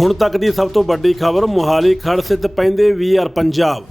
ਹੁਣ ਤੱਕ ਦੀ ਸਭ ਤੋਂ ਵੱਡੀ ਖਬਰ, ਮੁਹਾਲੀ ਖੜ ਸਥਿਤ ਪੈਂਦੇ ਵੀਆਰ ਪੰਜਾਬ।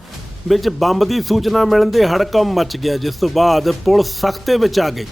ਵਿੱਚ ਬੰਬ ਦੀ ਸੂਚਨਾ ਮਿਲਣ ਦੇ ਹੜਕੰਪ ਮਚ ਗਿਆ, ਜਿਸ ਤੋਂ ਬਾਅਦ ਪੁਲਿਸ ਸਖਤੇ ਵਿੱਚ ਆ ਗਈ।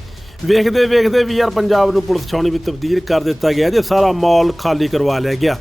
ਵੇਖਦੇ ਵੇਖਦੇ ਵੀਆਰ ਪੰਜਾਬ ਨੂੰ ਪੁਲਿਸ ਛਾਉਣੀ ਵਿੱਚ ਤਬਦੀਲ ਕਰ ਦਿੱਤਾ ਗਿਆ ਤੇ ਸਾਰਾ ਮਾਲ ਖਾਲੀ ਕਰਵਾ ਲਿਆ ਗਿਆ।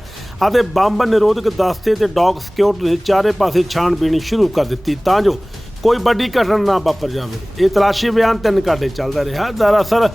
ਅਤੇ ਬੰਬ ਨਿਰੋਧਕ ਦਸਤੇ ਤੇ ਡੌਗ ਸਿਕਿਉਰਿਟੀ ਨੇ ਚਾਰੇ ਪਾਸੇ ਛਾਣਬੀਣ ਸ਼ੁਰੂ ਕਰ ਦਿੱਤੀ, ਤਾਂ ਜੋ ਕੋਈ ਵੱਡੀ ਘਟਨਾ ਨਾ ਵਾਪਰ ਜਾਵੇ। ਇਹ ਤਲਾਸ਼ੀ ਬਿਆਨ ਤਿੰਨ ਘੰਟੇ ਚੱਲਦਾ ਰਿਹਾ। ਦਰਅਸਲ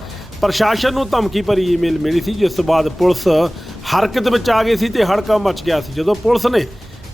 ਪ੍ਰਸ਼ਾਸਨ ਨੂੰ ਧਮਕੀ ਭਰੀ ਈਮੇਲ ਮਿਲੀ ਸੀ, ਜਿਸ ਤੋਂ ਬਾਅਦ ਪੁਲਿਸ ਹਰਕਤ ਵਿੱਚ ਆ ਗਈ ਸੀ ਤੇ ਹੜਕਾ ਮਚ ਗਿਆ ਸੀ। ਜਦੋਂ ਪੁਲਿਸ ਨੇ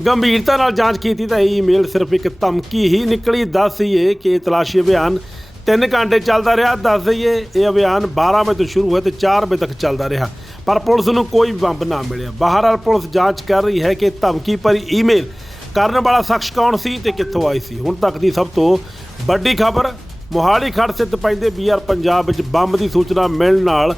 ਗੰਭੀਰਤਾ ਨਾਲ ਜਾਂਚ ਕੀਤੀ ਤਾਂ ਇਹ ਈਮੇਲ ਸਿਰਫ ਇੱਕ ਧਮਕੀ ਹੀ ਨਿਕਲੀ। ਦੱਸ ਦਈਏ ਕਿ ਇਹ ਤਲਾਸ਼ੀ ਅਭਿਆਨ 3 ਘੰਟੇ ਚੱਲਦਾ ਰਿਹਾ। ਦੱਸ ਦਈਏ, ਇਹ ਅਭਿਆਨ 12 ਵਜੇ ਤੋਂ ਸ਼ੁਰੂ ਹੋਇਆ ਤੇ 4 ਵਜੇ ਤੱਕ ਚੱਲਦਾ ਰਿਹਾ। ਪਰ ਪੁਲਿਸ ਨੂੰ ਕੋਈ ਬੰਬ ਨਾ ਮਿਲਿਆ। ਬਹਰਹਾਲ ਪੁਲਿਸ ਜਾਂਚ ਕਰ ਰਹੀ ਹੈ ਕਿ ਧਮਕੀ ਭਰੀ ਈਮੇਲ ਕਰਨ ਵਾਲਾ ਸ਼ਖਸ ਕੌਣ ਸੀ ਤੇ ਕਿੱਥੋਂ ਆਈ ਸੀ। ਹੁਣ ਤੱਕ ਦੀ ਸਭ ਤੋਂ ਵੱਡੀ ਖਬਰ ਮੋਹਾਲੀ ਖੜ ਸਥਿਤ ਪੈਂਦੇ ਬੀਆਰ ਪੰਜਾਬ ਵਿੱਚ ਬੰਬ ਦੀ ਸੂਚਨਾ ਮਿਲਣ ਨਾਲ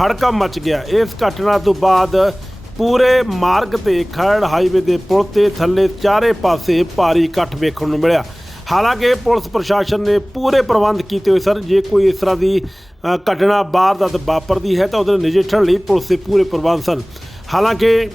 ਹੜਕਾ ਮਚ ਗਿਆ। ਇਸ ਘਟਨਾ ਤੋਂ ਬਾਅਦ ਪੂਰੇ ਮਾਰਗ ਤੇ ਖਰੜ ਹਾਈਵੇ ਦੇ ਪੁਲ ਤੇ ਥੱਲੇ ਚਾਰੇ ਪਾਸੇ ਭਾਰੀ ਇਕੱਠ ਵੇਖਣ ਨੂੰ ਮਿਲਿਆ। ਹਾਲਾਂਕਿ ਪੁਲਿਸ ਪ੍ਰਸ਼ਾਸਨ ਨੇ ਪੂਰੇ ਪ੍ਰਬੰਧ ਕੀਤੇ ਹੋਏ ਸਨ। ਜੇ ਕੋਈ ਇਸ ਤਰ੍ਹਾਂ ਦੀ ਅ, ਘਟਨਾ ਵਾਰਦਾਤ ਵਾਪਰਦੀ ਹੈ ਤਾਂ ਉਹਦੇ ਨਜਿੱਠਣ ਲਈ ਪੁਲਿਸ ਦੇ ਪੂਰੇ ਪ੍ਰਬੰਧ ਸਨ। ਹਾਲਾਂਕਿ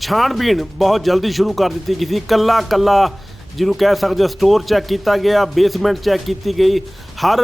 ਛਾਣਬੀਣ ਬਹੁਤ ਜਲਦੀ ਸ਼ੁਰੂ ਕਰ ਦਿੱਤੀ ਗਈ ਸੀ। ਕੱਲਾ ਕੱਲਾ ਜਿਹਨੂੰ ਕਹਿ ਸਕਦੇ ਸਟੋਰ ਚੈੱਕ ਕੀਤਾ ਗਿਆ ਬੇਸਮੈਂਟ ਚੈੱਕ ਕੀਤੀ ਗਈ। ਹਰ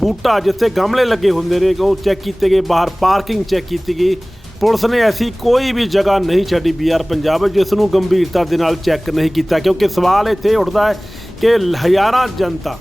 ਬੂਟਾ ਜਿੱਥੇ ਗਮਲੇ ਲੱਗੇ ਹੁੰਦੇ ਨੇ, ਉਹ ਚੈੱਕ ਕੀਤੇ ਗਏ। ਬਾਹਰ ਪਾਰਕਿੰਗ ਚੈੱਕ ਕੀਤੀ ਗਈ। ਪੁਲਿਸ ਨੇ ਐਸੀ ਕੋਈ ਵੀ ਜਗ੍ਹਾ ਨਹੀਂ ਛੱਡੀ ਬੀਆਰ ਪੰਜਾਬ ਜਿਸ ਨੂੰ ਗੰਭੀਰਤਾ ਦੇ ਨਾਲ ਚੈੱਕ ਨਹੀਂ ਕੀਤਾ, ਕਿਉਂਕਿ ਸਵਾਲ ਇੱਥੇ ਉੱਠਦਾ ਹੈ ਕਿ ਹਜ਼ਾਰਾਂ ਜਨਤਾ,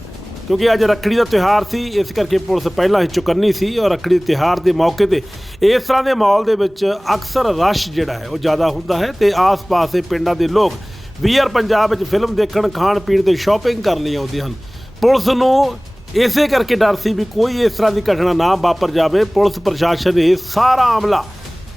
ਕਿਉਂਕਿ ਅੱਜ ਰੱਖੜੀ ਦਾ ਤਿਉਹਾਰ ਸੀ, ਇਸ ਕਰਕੇ ਪੁਲਿਸ ਪਹਿਲਾਂ ਹੀ ਚੁਕੰਨੀ ਸੀ ਔਰ ਰੱਖੜੀ ਦੇ ਤਿਉਹਾਰ ਦੇ ਮੌਕੇ ਤੇ ਇਸ ਤਰ੍ਹਾਂ ਦੇ ਮਾਹੌਲ ਦੇ ਵਿੱਚ ਅਕਸਰ ਰਸ਼ ਜਿਹੜਾ ਹੈ, ਉਹ ਜ਼ਿਆਦਾ ਹੁੰਦਾ ਹੈ ਤੇ ਆਸ-ਪਾਸ ਦੇ ਪਿੰਡਾਂ ਦੇ ਲੋਕ ਵੀਆਰ ਪੰਜਾਬ ਵਿੱਚ ਫਿਲਮ ਦੇਖਣ, ਖਾਣ, ਪੀਣ ਤੇ ਸ਼ਾਪਿੰਗ ਕਰਨ ਲਈ ਆਉਂਦੇ ਹਨ। ਪੁਲਿਸ ਨੂੰ ਇਸੇ ਕਰਕੇ ਡਰ ਸੀ ਵੀ ਕੋਈ ਇਸ ਤਰ੍ਹਾਂ ਦੀ ਘਟਨਾ ਨਾ ਵਾਪਰ ਜਾਵੇ। ਪੁਲਿਸ ਪ੍ਰਸ਼ਾਸਨ ਨੇ ਸਾਰਾ ਆਮਲਾ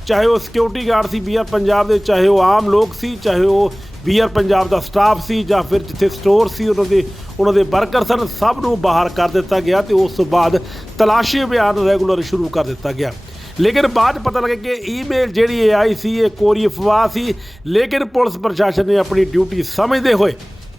ਚਾਹੇ ਉਹ ਸਿਕਿਉਰਿਟੀ ਗਾਰਡ ਸੀ ਬੀਆਰ ਪੰਜਾਬ ਦੇ, ਚਾਹੇ ਉਹ ਆਮ ਲੋਕ ਸੀ, ਚਾਹੇ ਉਹ ਬੀਆਰ ਪੰਜਾਬ ਦਾ ਸਟਾਫ ਸੀ ਜਾਂ ਫਿਰ ਜਿੱਥੇ ਸਟੋਰ ਸੀ, ਉਹਨਾਂ ਦੇ ਉਹਨਾਂ ਦੇ ਵਰਕਰ ਸਨ, ਸਭ ਨੂੰ ਬਾਹਰ ਕਰ ਦਿੱਤਾ ਗਿਆ ਤੇ ਉਸ ਤੋਂ ਬਾਅਦ ਤਲਾਸ਼ੀ ਅਭਿਆਨ ਰੈਗੂਲਰ ਸ਼ੁਰੂ ਕਰ ਦਿੱਤਾ ਗਿਆ। ਲੇਕਿਨ ਬਾਅਦ 'ਚ ਪਤਾ ਲੱਗਾ ਕਿ ਈਮੇਲ ਜਿਹੜੀ ਇਹ ਆਈ ਸੀ, ਇਹ ਕੋਰੀ ਅਫਵਾਹ ਸੀ। ਲੇਕਿਨ ਪੁਲਿਸ ਪ੍ਰਸ਼ਾਸਨ ਨੇ ਆਪਣੀ ਡਿਊਟੀ ਸਮਝਦੇ ਹੋਏ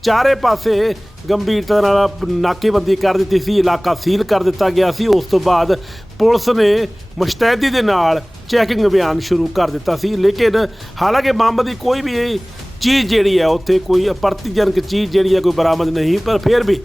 ਚਾਰੇ ਪਾਸੇ ਗੰਭੀਰਤਾ ਨਾਲ ਨਾਕੇਬੰਦੀ ਕਰ ਦਿੱਤੀ ਸੀ, ਇਲਾਕਾ ਸੀਲ ਕਰ ਦਿੱਤਾ ਗਿਆ ਸੀ। ਉਸ ਤੋਂ ਬਾਅਦ ਪੁਲਿਸ ਨੇ ਮੁਸ਼ਤੈਦੀ ਦੇ ਨਾਲ ਚੈਕਿੰਗ ਅਭਿਆਨ ਸ਼ੁਰੂ ਕਰ ਦਿੱਤਾ ਸੀ। ਲੇਕਿਨ ਹਾਲਾਂਕਿ ਬੰਬ ਦੀ ਕੋਈ ਵੀ ਚੀਜ਼ ਜਿਹੜੀ ਹੈ, ਉੱਥੇ ਕੋਈ ਅਪਰਤੀਜਨਕ ਚੀਜ਼ ਜਿਹੜੀ ਹੈ, ਕੋਈ ਬਰਾਮਦ ਨਹੀਂ। ਪਰ ਫਿਰ ਵੀ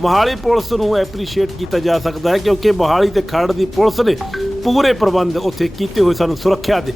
ਮੋਹਾਲੀ ਪੁਲਿਸ ਨੂੰ ਐਪਰੀਸ਼ੀਏਟ ਕੀਤਾ ਜਾ ਸਕਦਾ ਹੈ, ਕਿਉਂਕਿ ਮੋਹਾਲੀ ਤੇ ਖਰੜ ਦੀ ਪੁਲਿਸ ਨੇ ਪੂਰੇ ਪ੍ਰਬੰਧ ਉੱਥੇ ਕੀਤੇ ਹੋਏ ਸਾਨੂੰ ਸੁਰੱਖਿਆ ਦੇ।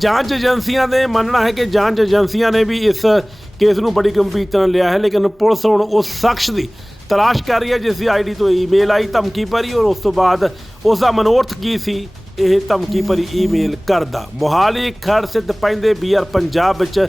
ਜਾਂਚ ਏਜੰਸੀਆਂ ਦੇ ਮੰਨਣਾ ਹੈ ਕਿ ਜਾਂਚ ਏਜੰਸੀਆਂ ਨੇ ਵੀ ਇਸ ਕੇਸ ਨੂੰ ਬੜੀ ਗੰਭੀਰਤਾ ਨਾਲ ਲਿਆ ਹੈ, ਲੇਕਿਨ ਪੁਲਿਸ ਹੁਣ ਉਸ ਸ਼ਖਸ ਦੀ ਤਲਾਸ਼ ਕਰ ਰਹੀ ਹੈ, ਜਿਸ ਦੀ ਆਈਡੀ ਤੋਂ ਈਮੇਲ ਆਈ ਧਮਕੀ ਭਰੀ ਔਰ ਉਸ ਤੋਂ ਬਾਅਦ ਉਸ ਦਾ ਮਨੋਰਥ ਕੀ ਸੀ, ਇਹ ਧਮਕੀ ਭਰੀ ਈਮੇਲ ਕਰਦਾ। ਮੋਹਾਲੀ ਖੜ ਸਿੱਧ ਪੈਂਦੇ ਬੀਆਰ ਪੰਜਾਬ ਵਿੱਚ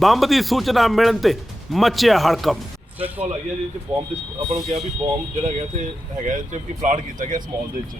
ਬੰਬ ਦੀ ਸੂਚਨਾ ਮਿਲਣ ਤੇ ਮੱਚਿਆ ਹੜਕਮ ਸੈਟ ਕਾਲ ਆਈ ਹੈ ਜਿਹਦੇ ਚ ਬੰਬ ਆਪਾਂ ਨੂੰ ਕਿਹਾ ਵੀ ਬੰਬ ਜਿਹੜਾ ਹੈਗਾ ਤੇ ਹੈਗਾ ਤੇ ਪਲਾਟ ਕੀਤਾ ਗਿਆ ਸਮਾਲ ਦੇ ਵਿੱਚ।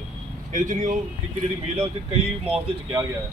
ਇਹਦੇ ਚ ਨਹੀਂ ਉਹ ਇੱਕ ਜਿਹੜੀ ਮੇਲ ਹੈ ਉਹ ਚ ਕਈ ਮੌਤ ਦੇ ਚ ਕਿਹਾ ਗਿਆ ਹੈ।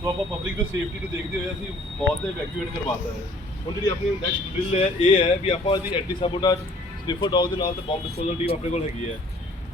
ਸੋ ਆਪਾਂ ਪਬਲਿਕ ਦੀ ਸੇਫਟੀ ਨੂੰ ਦੇਖਦੇ ਹੋਏ ਅਸੀਂ ਮੌਤ ਦੇ ਇਵੈਕੂਏਟ ਕਰਵਾਤਾ ਹੈ। ਹੁਣ ਜਿਹੜੀ ਆਪਣੀ ਨੈਕਸਟ ਬਿੱਲ ਹੈ ਇਹ ਹੈ ਵੀ ਆਪਾਂ ਇਹਦੀ ਐਂਟੀ ਸਾਬੋਟਾਜ ਸਨਿਫਰ ਡੌਗ ਦੇ ਨਾਲ ਤੇ ਬੰਬ ਡਿਸਪੋਜ਼ਲ ਟੀਮ ਆਪਣੇ ਕੋਲ ਹੈਗੀ ਹੈ।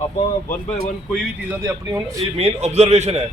ਆਪਾਂ ਵਨ ਬਾਏ ਵਨ ਕੋਈ ਵੀ ਚੀਜ਼ਾਂ ਤੇ ਆਪਣੀ ਹੁਣ ਇਹ ਮੇਨ ਆਬਜ਼ਰਵੇਸ਼ਨ ਹੈ।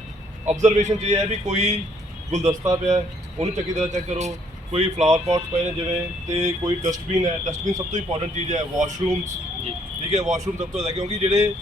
ਆਬਜ਼ਰਵੇਸ਼ਨ ਇਹ ਹੈ ਵੀ ਕੋਈ ਗੁਲਦਸਤਾ ਪਿਆ ਉਹਨੂੰ ਚੰਗੀ ਤਰ੍ਹਾਂ ਚੈੱਕ ਕਰੋ। ਕੋਈ ਫਲਾਵਰ ਪੌਟਸ ਪਏ ਨੇ ਜਿਵੇਂ ਤੇ ਕੋਈ ਡਸਟਬਿਨ ਹੈ। ਡਸਟਬਿਨ ਸਭ ਤੋਂ ਇੰਪੋਰਟੈਂਟ ਚੀਜ਼ ਹੈ ਵਾਸ਼ਰੂਮਸ ਠੀਕ ਹੈ ਵਾਸ਼ਰੂਮ ਸਭ ਤੋਂ ਜ਼ਿਆਦਾ ਕਿਉਂਕਿ ਜਿਹੜੇ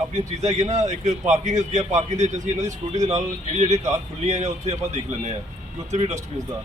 ਆਪਣੀ ਚੀਜ਼ਾਂ ਹੈਗੀਆਂ ਨਾ, ਇੱਕ ਪਾਰਕਿੰਗ ਹੁੰਦੀ ਹੈ ਪਾਰਕਿੰਗ ਦੇ ਵਿੱਚ ਅਸੀਂ ਇਹਨਾਂ ਦੀ ਸਿਕਿਉਰਿਟੀ ਦੇ ਨਾਲ ਜਿਹੜੀ ਜਿਹੜੀ ਕਾਰ ਖੁੱਲੀਆਂ ਜਾਂ ਉੱਥੇ ਆਪਾਂ ਦੇਖ ਲੈਂਦੇ ਆ ਕਿ ਉੱਥੇ ਵੀ ਡਸਟਬਿਨਸ ਦਾ।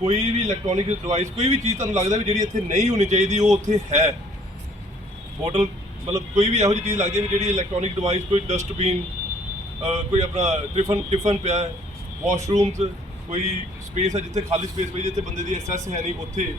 ਕੋਈ ਵੀ ਇਲੈਕਟ੍ਰੋਨਿਕ ਡਿਵਾਈਸ ਕੋਈ ਵੀ ਚੀਜ਼ ਤੁਹਾਨੂੰ ਲੱਗਦਾ ਵੀ ਜਿਹੜੀ ਇੱਥੇ ਨਹੀਂ ਹੋਣੀ ਚਾਹੀਦੀ, ਉਹ ਉੱਥੇ ਹੈ। ਬੋਟਲ ਮਤਲਬ ਕੋਈ ਵੀ ਇਹੋ ਜਿਹੀ ਚੀਜ਼ ਲੱਗਦੀ ਹੈ ਵੀ ਜਿਹੜੀ ਇਲੈਕਟ੍ਰੋਨਿਕ ਡਿਵਾਈਸ ਕੋਈ ਡਸਟਬਿਨ ਕੋਈ ਆਪਣਾ ਟਿਫਨ ਟਿਫਨ ਪਿਆ ਹੈ ਵਾਸ਼ਰੂਮਸ ਕੋਈ ਸਪੇਸ ਹੈ ਜਿੱਥੇ ਖਾਲੀ ਸਪੇਸ ਪਈ, ਜਿੱਥੇ ਬੰਦੇ ਦੀ ਐਕਸੈਸ ਹੈ ਨਹੀਂ, ਉੱਥੇ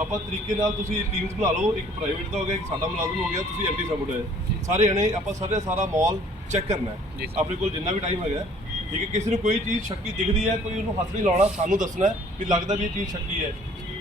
ਆਪਾਂ ਤਰੀਕੇ ਨਾਲ ਤੁਸੀਂ ਟੀਮਸ ਬਣਾ ਲਓ ਇੱਕ ਪ੍ਰਾਈਵੇਟ ਦਾ ਹੋ ਗਿਆ ਇੱਕ ਸਾਡਾ ਮੁਲਾਜ਼ਮ ਹੋ ਗਿਆ ਤੁਸੀਂ ਐਂਟੀ ਸਬੂਟ ਹੈ ਸਾਰੇ ਜਣੇ ਆਪਾਂ ਸਾਰੇ ਸਾਰਾ ਮਾਲ ਚੈੱਕ ਕਰਨਾ ਹੈ। ਆਪਣੇ ਕੋਲ ਜਿੰਨਾ ਵੀ ਟਾਈਮ ਹੈਗਾ ਠੀਕ ਹੈ ਕਿਸੇ ਨੂੰ ਕੋਈ ਚੀਜ਼ ਸ਼ੱਕੀ ਦਿਖਦੀ ਹੈ ਕੋਈ ਉਹਨੂੰ ਹੱਥ ਨਹੀਂ ਲਾਉਣਾ ਸਾਨੂੰ ਦੱਸਣਾ ਵੀ ਲੱਗਦਾ ਵੀ ਇਹ ਚੀਜ਼ ਸ਼ੱਕੀ ਹੈ।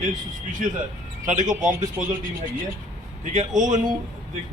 ਇਹ ਸਸਪੀਸ਼ੀਅਸ ਹੈ। ਸਾਡੇ ਕੋਲ ਬੰਬ ਡਿਸਪੋਜ਼ਲ ਟੀਮ ਹੈਗੀ ਹੈ ਠੀਕ ਹੈ ਉਹ ਇਹਨੂੰ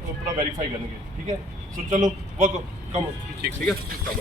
ਆਪਣਾ ਵੈਰੀਫਾਈ ਕਰਨਗੇ ਠੀਕ ਹੈ। ਸੋ ਚਲੋ ਵਰਕ ਕਮ ਠੀਕ ਠੀਕ ਹੈ ਕੰਮ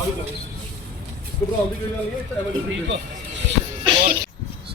ਆਜੋ ਘਬਰਾਉਣ ਦੀ ਕੋਈ ਗੱਲ ਨਹੀਂ ਹੈ ਇੱਥੇ ਐਮਰਜੈਂਸੀ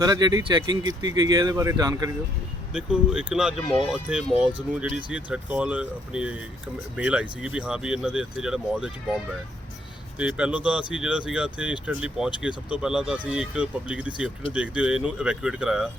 ਸਰ ਜਿਹੜੀ ਚੈਕਿੰਗ ਕੀਤੀ ਗਈ ਹੈ, ਇਹਦੇ ਬਾਰੇ ਜਾਣਕਾਰੀ ਦਿਓ। ਦੇਖੋ, ਇੱਕ ਨਾ ਅੱਜ ਮੌਲ ਇੱਥੇ ਮਾਲਸ ਨੂੰ ਜਿਹੜੀ ਸੀ ਥ੍ਰੈਟ ਕਾਲ ਆਪਣੀ ਇੱਕ ਮੇਲ ਆਈ ਸੀਗੀ ਵੀ ਹਾਂ ਵੀ ਇਹਨਾਂ ਦੇ ਇੱਥੇ ਜਿਹੜਾ ਮਾਲ ਦੇ ਵਿੱਚ ਬੰਬ ਹੈ। ਤੇ ਪਹਿਲਾਂ ਤਾਂ ਅਸੀਂ ਜਿਹੜਾ ਸੀਗਾ, ਇੱਥੇ ਇੰਸਟੈਂਟਲੀ ਪਹੁੰਚ ਕੇ ਸਭ ਤੋਂ ਪਹਿਲਾਂ ਤਾਂ ਅਸੀਂ ਇੱਕ ਪਬਲਿਕ ਦੀ ਸੇਫਟੀ ਨੂੰ ਦੇਖਦੇ ਹੋਏ ਇਹਨੂੰ ਇਵੈਕੂਏਟ ਕਰਾਇਆ।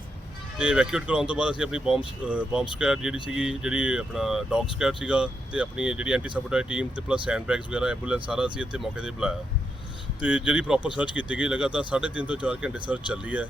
ਤੇ ਇਵੈਕੂਏਟ ਕਰਾਉਣ ਤੋਂ ਬਾਅਦ ਅਸੀਂ ਆਪਣੀ ਬੰਬ ਬੰਬ ਸਕੁਐਡ ਜਿਹੜੀ ਸੀਗੀ, ਜਿਹੜੀ ਆਪਣਾ ਡੌਗ ਸਕੁਐਡ ਸੀਗਾ ਤੇ ਆਪਣੀ ਜਿਹੜੀ ਐਂਟੀ ਸਬੋਟਾਜ ਟੀਮ ਤੇ ਪਲੱਸ ਸੈਂਡ ਬੈਗਸ ਵਗੈਰਾ ਐਂਬੂਲੈਂਸ ਸਾਰਾ ਅਸੀਂ ਇੱਥੇ ਮੌਕੇ ਤੇ ਬੁਲਾਇਆ। ਤੇ ਜਿਹੜੀ ਪ੍ਰੋਪਰ ਸਰਚ ਕੀਤੀ ਗਈ, ਲਗਾਤਾਰ 3.5 ਤੋਂ 4 ਘੰਟੇ ਸਰਚ ਚੱਲੀ ਹੈ।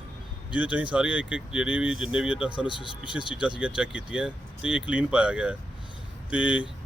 ਜਿਹਦੇ ਚ ਅਸੀਂ ਸਾਰੀਆਂ ਇੱਕ ਇੱਕ ਜਿਹੜੇ ਵੀ ਜਿੰਨੇ ਵੀ ਇਦਾਂ ਸਾਨੂੰ ਸਸਪੀਸ਼ੀਅਸ ਚੀਜ਼ਾਂ ਸੀਗੀਆਂ ਚੈੱਕ ਕੀਤੀਆਂ ਤੇ ਇਹ ਕਲੀਨ ਪਾਇਆ ਗਿਆ ਹੈ। ਤੇ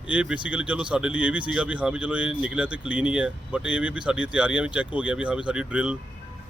ਇਹ ਬੇਸਿਕਲੀ ਚਲੋ ਸਾਡੇ ਲਈ ਇਹ ਵੀ ਸੀਗਾ ਵੀ ਹਾਂ ਵੀ ਚਲੋ ਇਹ ਨਿਕਲਿਆ ਤੇ ਕਲੀਨ ਹੀ ਹੈ ਬਟ ਇਹ ਵੀ ਵੀ ਸਾਡੀਆਂ ਤਿਆਰੀਆਂ ਵੀ ਚੈੱਕ ਹੋ ਗਈਆਂ ਵੀ ਹਾਂ ਵੀ ਸਾਡੀ ਡਰਿਲ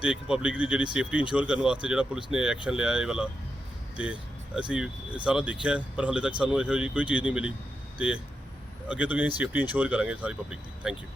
ਤੇ ਇੱਕ ਪਬਲਿਕ ਦੀ ਜਿਹੜੀ ਸੇਫਟੀ ਇੰਸ਼ੋਰ ਕਰਨ ਵਾਸਤੇ ਜਿਹੜਾ ਪੁਲਿਸ ਨੇ ਐਕਸ਼ਨ ਲਿਆ ਇਹ ਵਾਲਾ। ਤੇ ਅਸੀਂ ਸਾਰਾ ਦੇਖਿਆ ਪਰ ਹਾਲੇ ਤੱਕ ਸਾਨੂੰ ਇਹੋ ਜਿਹੀ ਕੋਈ ਚੀਜ਼ ਨਹੀਂ ਮਿਲੀ ਤੇ ਅੱਗੇ ਤੋਂ ਵੀ ਅਸੀਂ ਸੇਫਟੀ ਇੰਸ਼ੋਰ ਕਰਾਂਗੇ ਸਾਰੀ ਪਬਲਿਕ ਦੀ। Thank you